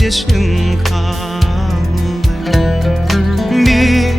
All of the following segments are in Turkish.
gözyaşım kaldı. Bir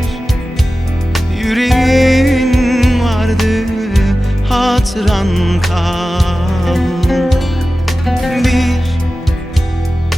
yüreğin vardı hatıran kaldı. Bir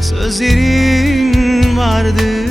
sözlerin vardı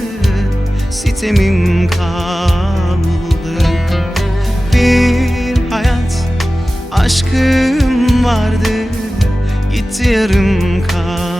sitemim kaldı. Bir hayat aşkım vardı gitti yarım kaldı.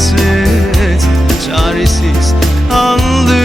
Çaresiz, çaresiz kaldı.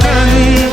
Dön,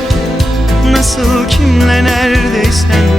nasıl kimle neredeysen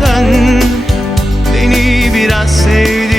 Dön, beni biraz sevdi.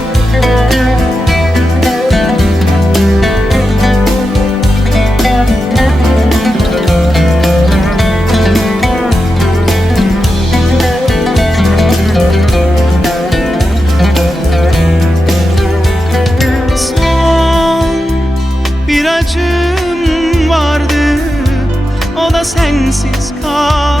sensiz kal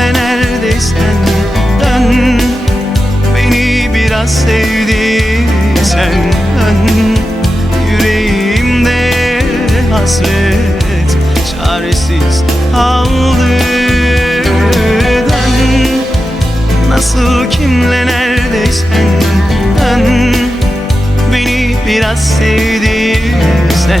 biraz sevdiysen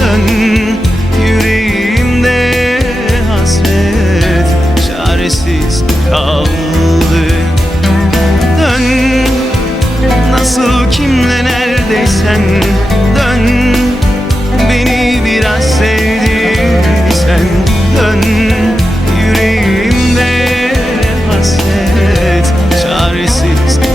Dön yüreğimde hasret. Çaresiz kaldı. Dön nasıl kimle neredeysen.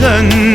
neden